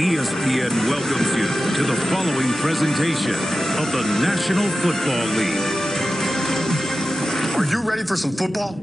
ESPN welcomes you to the following presentation of the National Football League. Are you ready for some football?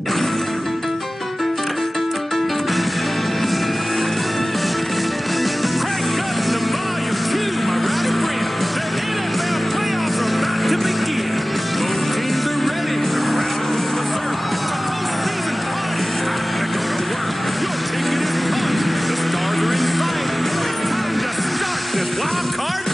This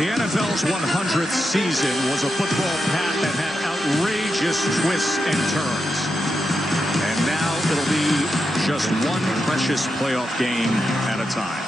The NFL's 100th season was a football path that had outrageous twists and turns. And now it'll be just one precious playoff game at a time.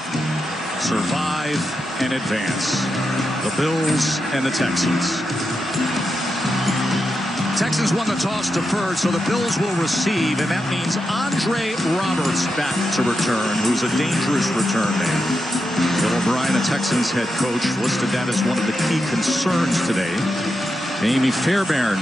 Survive and advance. The Bills and the Texans. Texans won the toss deferred, so the Bills will receive, and that means Andre Roberts back to return, who's a dangerous return man. Bill O'Brien, the Texans head coach, listed that as one of the key concerns today. Ka'imi Fairbairn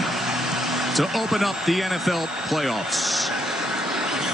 to open up the NFL playoffs.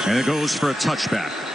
And it goes for a touchback.